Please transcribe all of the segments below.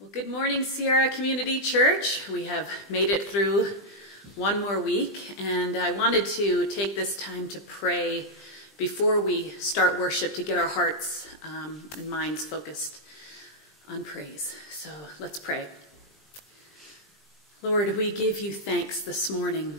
Well, good morning, Sierra Community Church. We have made it through one more week, and I wanted to take this time to pray before we start worship to get our hearts um, and minds focused on praise. So let's pray. Lord, we give you thanks this morning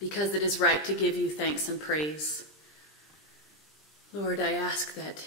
because it is right to give you thanks and praise. Lord, I ask that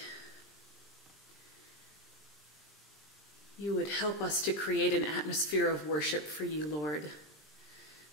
you would help us to create an atmosphere of worship for you, Lord.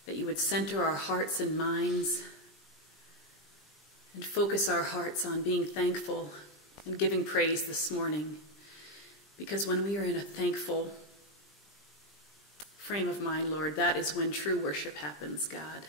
That you would center our hearts and minds and focus our hearts on being thankful and giving praise this morning. Because when we are in a thankful frame of mind, Lord, that is when true worship happens, God.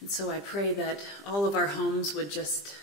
And so I pray that all of our homes would just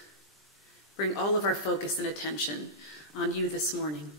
bring all of our focus and attention on you this morning.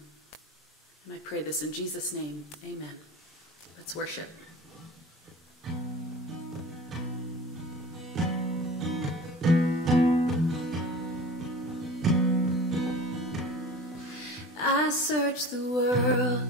And I pray this in Jesus' name. Amen. Let's worship. I searched the world,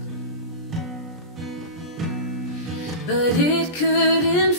but it couldn't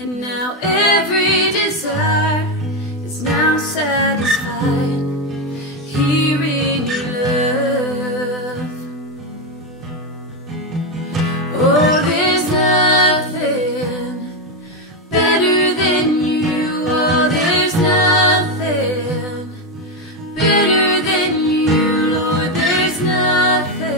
And now every desire is now satisfied.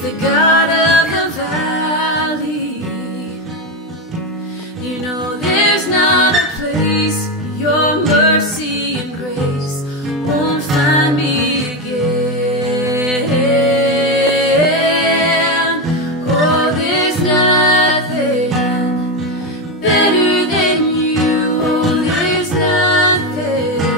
The God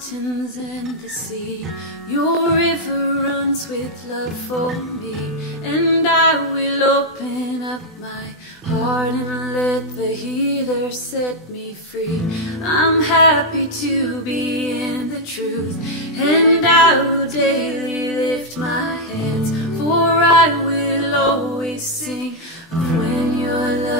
mountains and the sea. Your river runs with love for me And I will open up my heart And let the healer set me free. I'm happy to be in the truth And I will daily lift my hands For I will always sing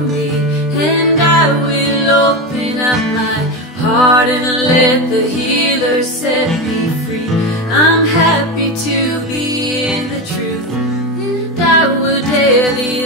me And I will open up my heart and let the healer set me free. I'm happy to be in the truth And I will daily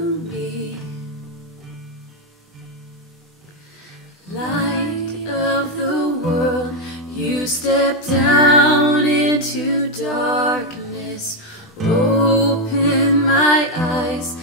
to Light of the world, you step down into darkness. Open my eyes.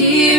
You.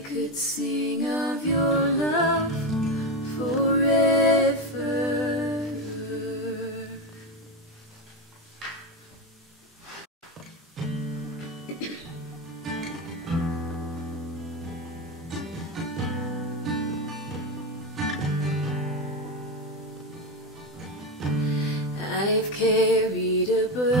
carried a burden.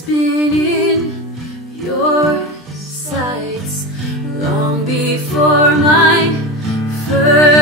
has been in your sights long before my first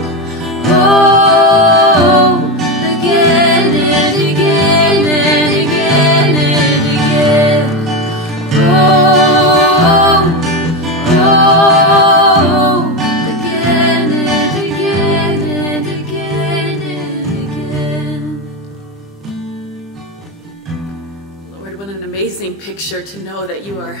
pleasure to know that you are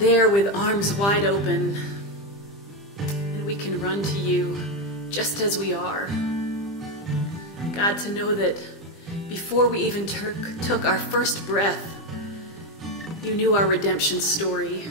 there with arms wide open and we can run to you just as we are. God, to know that before we even took, took our first breath, you knew our redemption story.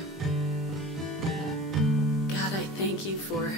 God, I thank you for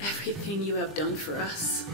everything you have done for us.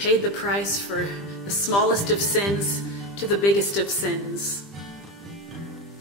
Paid the price for the smallest of sins to the biggest of sins.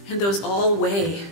And those all weigh.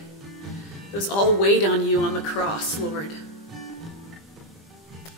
Those all weighed on you on the cross, Lord.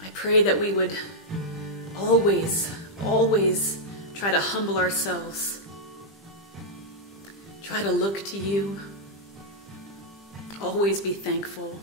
I pray that we would always, always try to humble ourselves. Try to look to you. Always be thankful.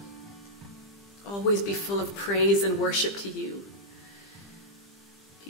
Always be full of praise and worship to you.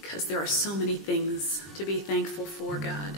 Because there are so many things to be thankful for, God.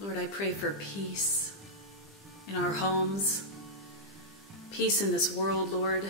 Lord, I pray for peace in our homes, peace in this world, Lord.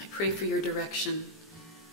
I pray for your direction.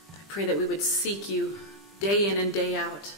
I pray that we would seek you day in and day out.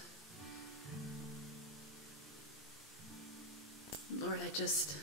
Lord, I just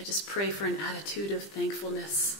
I just pray for an attitude of thankfulness.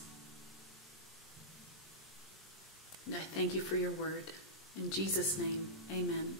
And I thank you for your word. In Jesus' name, amen.